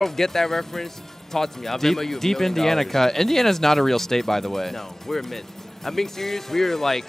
don't get that reference, talk to me. I'll Deep, you a deep Indiana dollars. cut. Indiana's not a real state, by the way. No, we're a myth. I'm being serious. We're like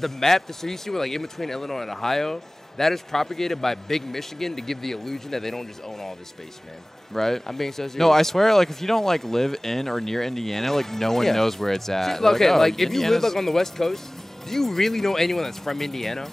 the map. So you see, we're like in between Illinois and Ohio. That is propagated by Big Michigan to give the illusion that they don't just own all this space, man. Right? I'm being so serious. No, I swear, like if you don't like live in or near Indiana, like no one Yeah. knows where it's at. See, okay, oh, like if you live like on the West Coast, do you really know anyone that's from Indiana?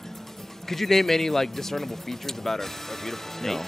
Could you name any like discernible features about our, our beautiful state? No.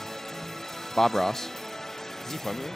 Bob Ross. Is he from here?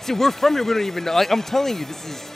See, we're from here. We don't even know. Like I'm telling you, this is.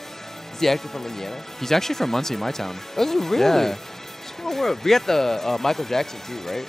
Is he actually from Indiana? He's actually from Muncie, my town. Oh, is he really? Yeah. Small world. We got the uh, Michael Jackson too, right?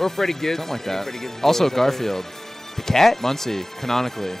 Or Freddie Gibbs. Something like that. Gibbs Also always up there. Garfield. The cat? Muncie, canonically.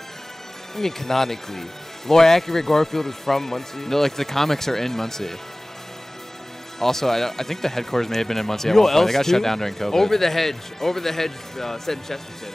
I mean, canonically. Lore accurate Garfield is from Muncie. No, like the comics are in Muncie. Also, I, I think the headquarters may have been in Muncie You at one what point. They else, got shut down during COVID. Over the hedge. Over the hedge uh, said in Chesterton.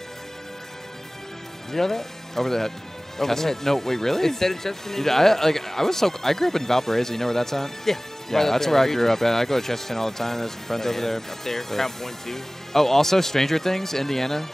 Did you know that? Over the head. Over the head. No, wait, really? It said in Chesterton. Dude, I, like, I was so I grew up in Valparaiso. You know where that's at? Yeah. Yeah, that's where I the grew region. up. And I go to Chesterton all the time. There's some friends Oh, over there. Up there. But- Crown Point too. Oh, also Stranger Things, Indiana.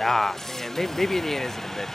Ah, man, maybe, maybe Indiana isn't a bit.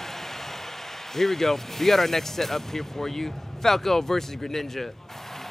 Here we go. We got our next set up here for you. Falco versus Greninja.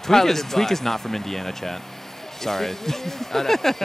Tweak is, Tweak is not from Indiana, chat. Sorry.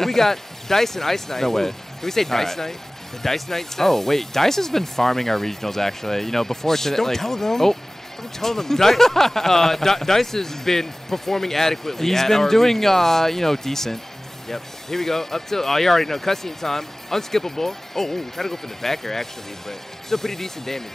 We got Dice and Ice Knight. No way. Ooh, Can we say Dice right. Knight? The Dice Knight set? oh wait, Dice has been farming our regionals actually. You know before Shh, today. don't like, tell them. Oh, Don't tell them. Di- uh, Di- Dice has been performing adequately. he's at been our doing uh, you know decent. Yep. Here we go. Up to, oh, you already know, cutscene time. Unskippable. Oh, ooh, trying to go for the backer, actually, but still pretty decent damage.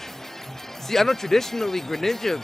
See, I know traditionally Greninja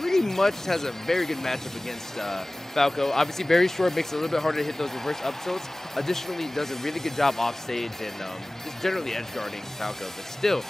pretty much has a very good matchup against uh, Falco. Obviously, very short, makes it a little bit harder to hit those reverse up tilts. Additionally, does a really good job off stage and um, just generally edge guarding Falco. But still,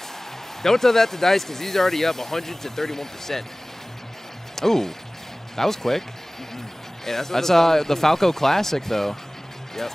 don't tell that to Dice because he's already up 100 to 31%. Ooh, that was quick. Yeah, that's That's uh the. Falco Classic though. Yep.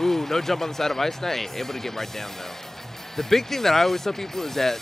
Ooh, no jump on the side of Ice Knight. Able to get right down though. The big thing that I always tell people is that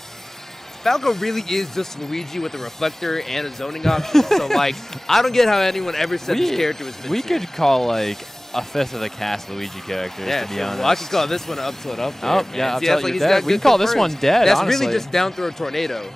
Falco really is just Luigi with a reflector and a zoning option. so like, I don't get how anyone ever said this character was. we could call like a fifth of the cast Luigi characters Yeah, to be sure. honest. Well, I could call this one up to it up. Oh, there, yeah. I'll See, tell you like he's We can call this one dead, That's honestly. really just down through a tornado.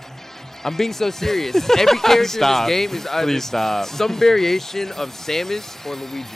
I'm being so serious. Every character in this game is either stop. some variation of Samus or Luigi.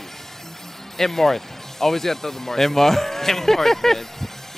And Marth. Always got to throw the Marth. And Mar- and Marth, man.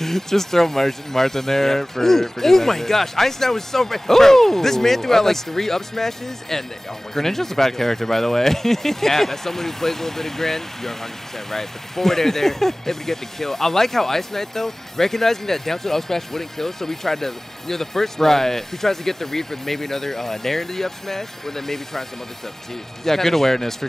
just throw Martin, Martin there for. For oh my gosh, Ice Knight was so bad. Bro, this man threw out like three up smashes, and oh my Greninja's a bad character, by the way. Cat, as someone who plays a little bit of Gren, you're 100% right. But the forward air there, able to get the kill. I like how Ice Knight, though, recognizing that down to up smash wouldn't kill, so we tried to, you know, the first one, Right. he tries to get the read for maybe another uh, Nair into the up smash, or then maybe trying some other stuff too. Just yeah, good awareness for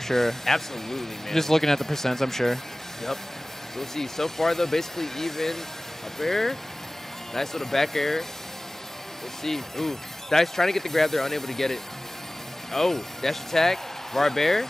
sure. Absolutely, man. Just looking at the percents, I'm sure. Yep. So we'll see. So far, though, basically even. Up air. Nice little back air. We'll see. Ooh. Dice trying to get the grab there, unable to get it. Oh, dash attack. Barbear.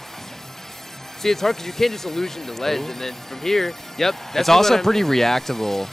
See, it's hard because you can't just illusion the ledge. Ooh. And then from here, yep. That's it's also pretty reactable.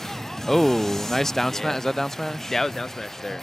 Oh, nice down Yeah. smash. Is that down smash? Yeah, I was down smash there.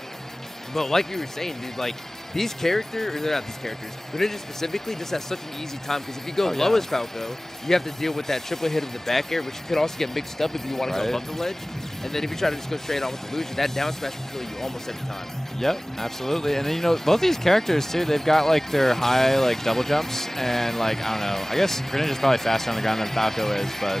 But like you were saying, dude, like these characters, or they're not these characters, Greninja specifically just has such an easy time because if you go Oh, low yeah. as Falco, you have to deal with that triple hit of the back air, which could also get mixed up if you want to go above the ledge. And then if you try to just go straight on with the illusion, that down smash will kill you almost every time. Yep, absolutely. And then you know both these characters too. They've got like their high like double jumps and like I don't know. I guess Greninja's probably faster on the ground than Falco is, but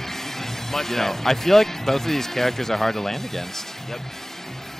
Much you know. I feel like both of these characters are hard to land against. Yep.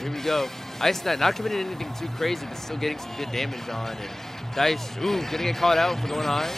Here we go. Ice Knight not committing anything too crazy, but still getting some good damage on. And Dice, ooh, gonna get caught out for going high.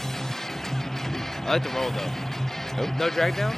I like the roll though. Oh. No drag down.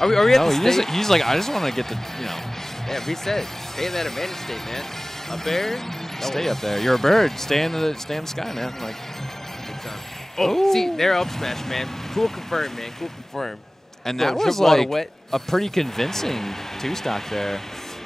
Are we? Are we at No, the he stage? he's like I just want to get the you know Yeah, reset. Stay in that advantage state, man. Up air. Oh, stay up there. You're a bird. Stay in the stay in the sky, man. Like Big time. Oh, Ooh. see, they're up smash, man. Cool confirm, man. Cool confirm. and Little that was like wet. a pretty convincing two stock there.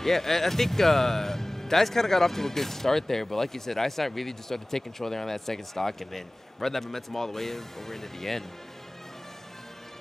Yeah, I- I think uh, Dice kind of got off to a good start there, but like you said, Ice Knight really just started to take control there on that second stock and then run that momentum all the way over into the end.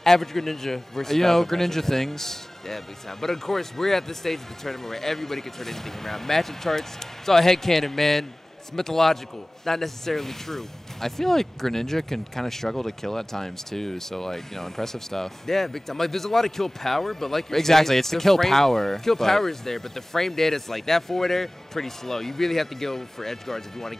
Average Greninja versus You know Greninja things. Yeah, big time. But of course, we're at the stage of the tournament where everybody can turn anything around. Matchup charts, it's all headcanon, man. It's mythological, not necessarily true. I feel like Greninja can kind of struggle to kill at times too. So like you know, impressive stuff. Yeah, big time. Like there's a lot of kill power, but like you're Exactly, saying, it's the kill frame- power, Kill power is there, but the frame data is like that forward air pretty slow. You really have to go for edge guards if you want to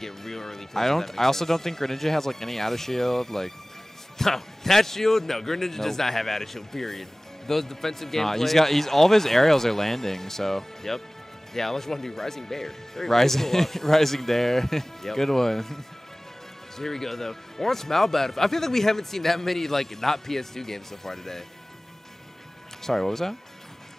get real early. I don't. I also sense. don't think Greninja has like any out of shield. Like, No, that shield, no. Greninja does not have out of shield. Period. Those defensive gameplay. nah, he's got. He's all of his aerials are landing. So Yep. Yeah, unless you want to do Rising Bair. Very rising, option. rising there. Yep. Good one. So here we go though. Smile Battle. I feel like we haven't seen that many like not PS2 games so far today. Sorry, what was that?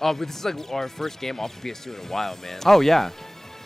Oh, but this is like our first game off the PS2 in a while, man. Oh yeah.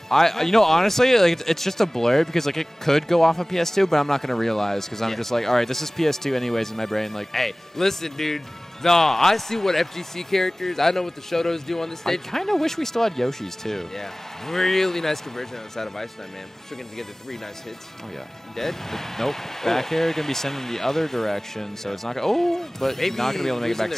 I, you know, honestly, like it's- it's just a blur because like it could go off of PS2, but I'm not gonna realize because I'm Yeah. just like, all right, this is PS2 anyways in my brain. Like, Hey, listen, dude. Nah, I see what FGC characters. I know what the Shotos do on the I stage. kind of wish we still had Yoshi's too. Yeah, really nice conversion on the side of Ice Knight, man. Still getting together three nice hits. Oh yeah. Dead? Nope. Back air gonna be sending the other direction, so it's not gonna. Oh, but Maybe not gonna be able to make it back to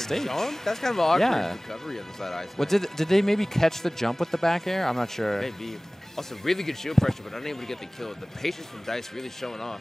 stage. Jump? That's kind of an awkward Yeah. recovery on the side of Ice Knight. What did did they maybe catch the jump with the back air? I'm not sure. Maybe. Also, really good shield pressure, but unable to get the kill. The patience from Dice really showing off.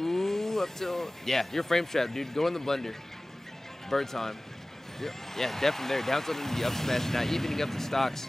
Ooh, up tilt. Yeah, you're frame trap, dude. Go in the blender. Bird time. Yeah, yeah dead from there. Down tilting the up smash, now evening up the stocks.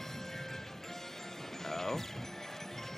Oh.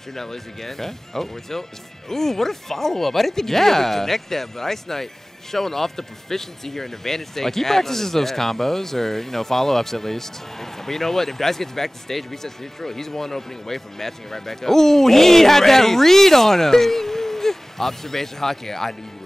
Shooting that laser again. Okay. Oh. Forward tilt. Ooh, what a follow up. I didn't think you'd be able to connect that, but Ice Knight showing off the proficiency here in the advantage stage. Like he practices those combos or you know follow ups at least. But you know what? If Dice gets back to stage, resets neutral, he's one opening away from matching it right back up. Ooh, he had that read on him. Bing! Observation hockey. I knew you were rolling really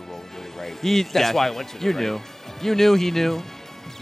right. He, That's yeah, why I went to the You right. knew. You knew. He knew.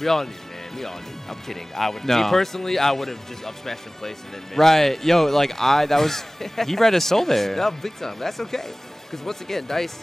We all knew, man. We all knew. I'm kidding. I would. No. Me personally, I would have just up smashed in place and then. missed. Right. Yo, like I. That was. he read his soul there. No, big time. That's okay. Because once again, Dice,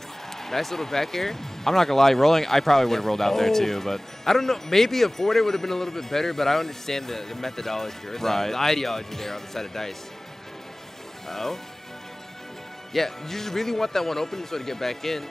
nice little back air. I'm not gonna lie. Rolling. I probably would have rolled out there Oh. too, but I don't know. Maybe a forward air would have been a little bit better, but I understand the, the methodology or the, Right. the ideology there on the side of Dice. Oh. Yeah, you just really want that one open so to get back in.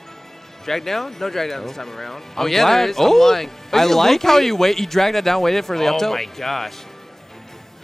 Drag down? No drag down this Oh. time around. I'm oh yeah, glad- there is. Oh, I'm lying. I like how you wait. He dragged that down, waited for the oh up tilt. my gosh.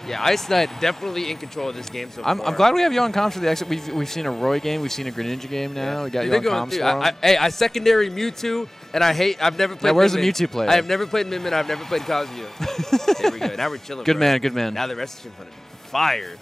Yeah, Ice Knight definitely in control of this game so I'm, far. I'm glad we have you on comms for the exit. We've, we've seen a Roy game. We've seen a Greninja game now. We got Dude, you they're going comms through. for I, I, hey, I secondary Mewtwo, and I hate. I've never played. Now, where's the Min Min. Mewtwo player? I have never played Min Min. I've never played Kazuya. there we go. Now we're chilling. Good bro. man, good man. Now the rest of the team fire.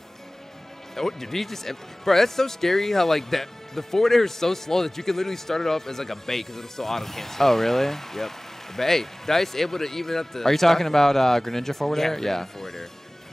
Oh, did he just? em- Bro, that's so scary. How like that. The forward air is so slow that you can literally start it off as like a bait because it'll still auto cancel. Oh, really? Yep. But hey, Dice able to even up the. Are you talking about uh, Greninja forward yeah, air? really Yeah. Forward air.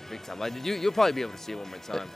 Big time. Like you, you'll probably be able to see it one more time.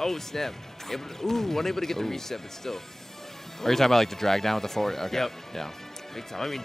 Oh snap! Able to, ooh, unable to get the reset, but still. Are you talking about like the drag down with the forward? Okay. Yep. Yeah. Big time. I mean,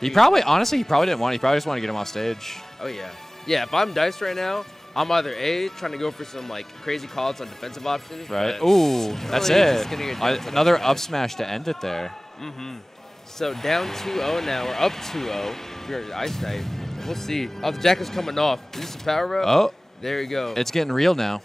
He probably, honestly, he probably didn't want. He probably just wanted to get him off stage. Oh yeah, yeah. If I'm Dice right now, I'm either a trying to go for some like crazy calls on defensive options. Right. Ooh, that's it. just gonna get I- down to the another up smash to end it there. Mm-hmm. So down 2-0 now, or up 2-0. We're Ice Knight. We'll see. Oh, the jack is coming off. Is this a power up? Oh, There we go. it's getting real now.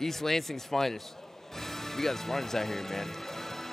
East Lansing's finest. We got the smartest out here, man.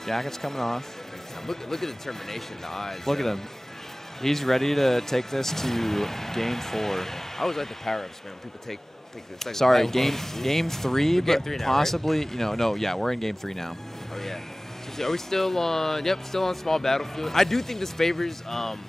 Jacket's coming off. Look, look at the determination in the eyes. Look at him. He's ready to take this to game four. I always like the power ups, man. When people take. Like Sorry, game game three, We're game but three now, right? possibly, you know, no, yeah, we're in game three now. Oh yeah. Are we still on? Yep, still on small battlefield. I do think this favors um,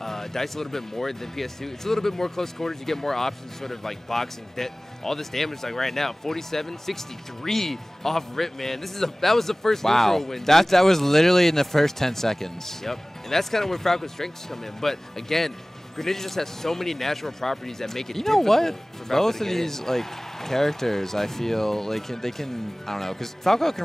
uh, dice a little bit more than PS2. It's a little bit more close quarters. You get more options, sort of like boxing. That all this damage, like right now, 47, 63 off rip, man. This is a that was the first Wow, neutral win. dude. that that was literally in the first ten seconds. Yep, and that's kind of where Falco's strengths come in. But again, Greninja just has so many natural properties that make it. You know what? Both of these like characters, I feel like they can. I don't know, because Falco can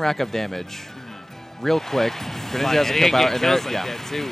rack up damage hmm. real quick. Greninja Like, has a get power, and like yeah. that too.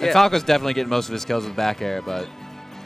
And Falco's definitely getting most of his kills with back air, but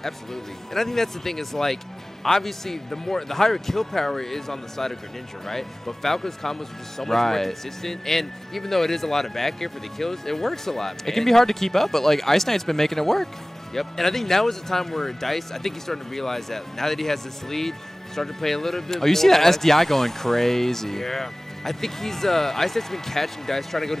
Absolutely. And I think that's the thing is like, obviously, the more the higher kill power is on the side of Greninja, right? But Falco's combos are just so much more Right. consistent. And even though it is a lot of back air for the kills, it works a lot. Man. it can be hard to keep up. But like Ice Knight's been making it work. Yep. And I think now is the time where Dice. I think he's starting to realize that now that he has this lead, starting to play a little bit. Oh, you see that like- SDI going crazy. Yeah. I think he's uh Ice has been catching Dice trying to go to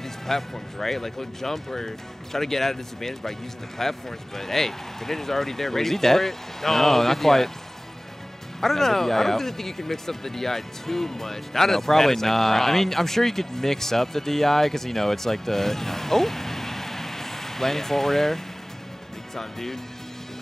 these platforms, right? Like he'll jump or try to get out of disadvantage by using the platforms. But hey, Greninja's already there, ready is he for dead? it. No, not quite. I don't know. I don't out. really think you can mix up the DI too much. Not No, as probably as, like, not. I mean, I'm sure you could mix up the DI because you know it's like the you know oh landing Yeah. forward air. Big time, dude.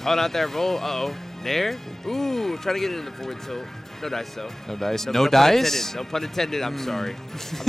Calling out that roll. Uh oh. There. Ooh, trying to get it in the forward tilt. No dice though. No dice. No, pun dice. intended. No pun intended. I'm Mm. sorry.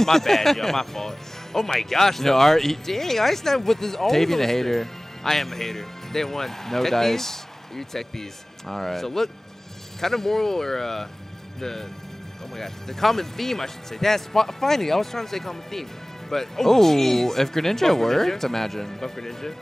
my bad, yo. My fault. Oh my gosh. No, our he, Dang, Ice Knight with his all Tavian a hater. I am a hater. Day one. No Tech dice. These, you tech these. All right. So look, kind of moral or uh, the oh my gosh, the common theme I should say. That's fi- finally I was trying to say common theme, but oh oh, jeez. if Greninja Buffer worked, Ninja? imagine. Buffer Ninja.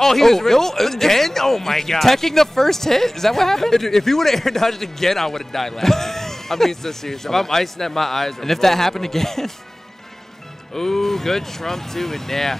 Oh, he Oh, was re- oh, uh, again. Oh my god! Taking the first hit? Is that what happened? Dude, if he would have air dodged again, I would have died laughing. I'm being so serious. If I'm icing at my eyes. are and if that happened rolling. again, Ooh, good trump too, and yeah,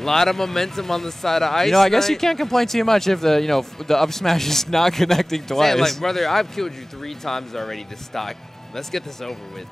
a lot of momentum on the side of ice. you know, I guess you can't complain too much if the you know the up smash is not connecting twice. Saying, like, brother, I've killed you three times already this stock. Let's get this over with.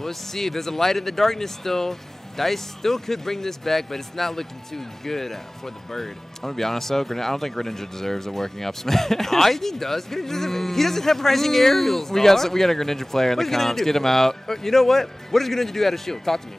We'll see. There's a light in the darkness still. Dice still could bring this back, but it's not looking too good uh, for the bird. I'm gonna be honest though, Grenin- I don't think Greninja deserves a working up smash. I think he does. He doesn't, he doesn't have rising aerials. we got we got a Greninja player in What the is he gonna comps. do? Get him out. Uh, You know what? What is Greninja do out of shield? Talk to me.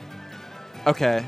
Okay.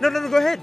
No, no, no. Go ahead.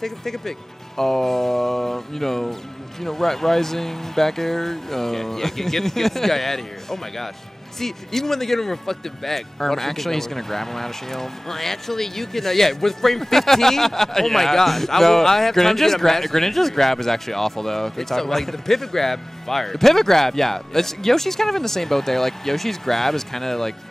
Take a take a pick. Uh, you know, you know, ri- rising back air. Uh, Yeah, yeah. Get, get, get this guy out of here. Oh my gosh. See, even when they get him reflective back. Or what actually, he's gonna grab him out of shield. Well, actually, you can. Uh, yeah, with frame 15. oh my Yeah. gosh. I, no, will, I have Greninja's, gra- Greninja's grab is actually awful though. It's talk so, about like the pivot grab, fire. the pivot grab? Yeah, Yeah. It's, Yoshi's kind of in the same boat there. Like Yoshi's grab is kind of like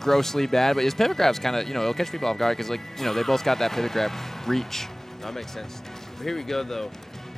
grossly bad, but his pivot grab's kind of you know it'll catch people off guard because like you know they both got that pivot grab reach. That makes sense. Here we go though.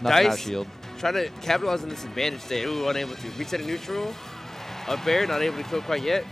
Nothing Dice shield. Try to capitalize on this advantage state. Ooh, unable to. Reset a neutral. Up air, not able to kill quite yet.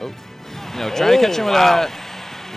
Oh, you know, trying to catch Oh, him with oh, wow. that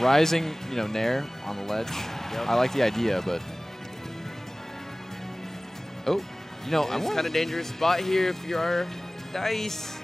rising, you know, nair on the ledge. Yep. I like the idea, but oh, you know, I It's kind of dangerous spot here if you're dice.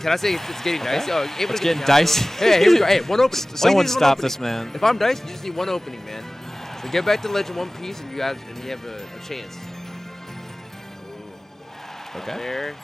Can I say it's, getting Okay. dicey? Oh, able It's to get getting dicey. Hey, here we go. Hey, one opening. Someone stop opening. this man. If I'm dice, you just need one opening, man. So get back to ledge in one piece, and you guys and you have a, a chance. Ooh. Okay, There.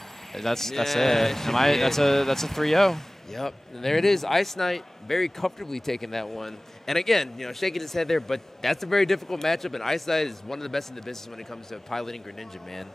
That's that's Yeah, it. it Am I? That's a that's a 3-0. Yep, and there it is. Ice Knight very comfortably taking that one. And again, you know, shaking his head there, but that's a very difficult matchup, and Ice Knight is one of the best in the business when it comes to piloting Greninja, man.